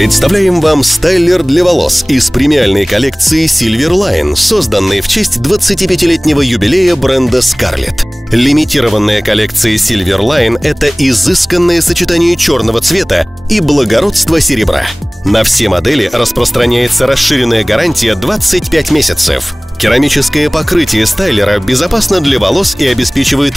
Представляем вам стайлер для волос из премиальной коллекции Silver Line, созданной в честь 25-летнего юбилея бренда Scarlett. Лимитированная коллекция Silver Line – это изысканное сочетание черного цвета и благородства серебра. На все модели распространяется расширенная гарантия 25 месяцев. Керамическое покрытие стайлера безопасно для волос и обеспечивает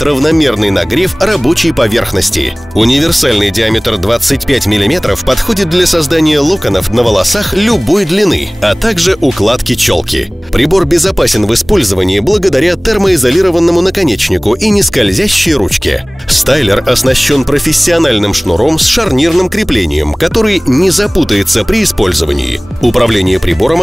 равномерный нагрев рабочей поверхности. Универсальный диаметр 25 мм подходит для создания локонов на волосах любой длины, а также укладки челки. Прибор безопасен в использовании благодаря термоизолированному наконечнику и нескользящей ручке. Стайлер оснащен профессиональным шнуром с шарнирным креплением, который не запутается при использовании. Управление прибором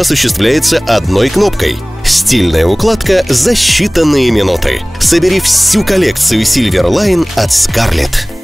осуществляется одной кнопкой. Стильная укладка за считанные минуты. Собери всю коллекцию Silver Line от Scarlett.